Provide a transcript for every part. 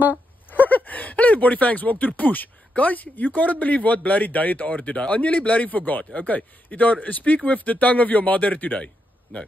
Hello, body fangs, walk through push. Guys, you can't believe what bloody day it are today. I nearly bloody forgot. Okay. It are speak with the tongue of your mother today. No.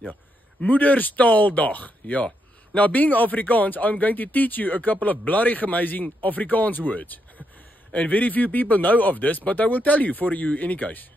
yeah. Moederstaaldag. Yeah. Now, being Afrikaans, I'm going to teach you a couple of bloody amazing Afrikaans words. and very few people know of this, but I will tell you for you any case.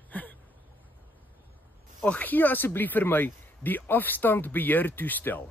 Ag gee asseblief vir my die afstandbeheer toestel.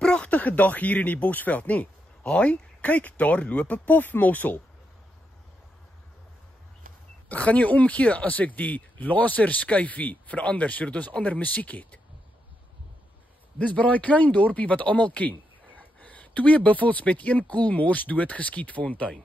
Pragtige dag hier in die Bosveld, nê? Haai, kyk, daar loop 'n pofmossel. Gaan jy omgee as ek die laser skyfie verander sodat ons ander musiek het? Dis by daai klein dorpie wat almal ken. Twee buffels met een koel mors doodgeskiet fontein.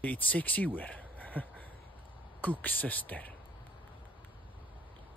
Dit seksie hoor. Koek suster.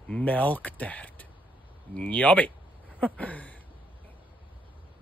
Melktert. Njabbe.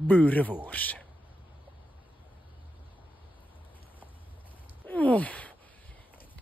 Boerewors.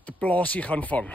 Die plaasie gaan vang.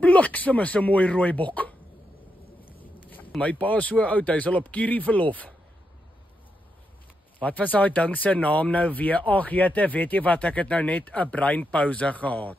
Bliksem is 'n mooi rooi bok. My pa is so oud, hy sal op Kiri verlof. Wat was daai ding se naam nou weer? Ag, jete, weet jy wat ek het nou net 'n breinpouse gehad.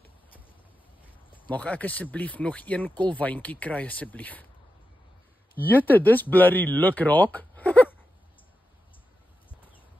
Mag ek asseblief nog een kol wyntjie kry asseblief? Jete, dis blurry luk raak.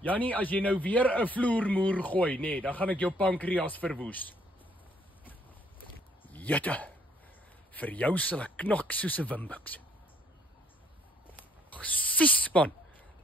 Jannie, as jy nou weer 'n vloermoer gooi, nê, nee, dan gaan ek jou pankreas verwoes. Jette. Vir jou sal ek knak soos 'n wimbuks. Sis man.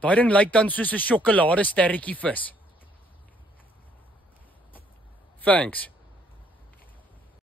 Daai ding lyk dan soos 'n sjokolade sterretjie vis. Thanks.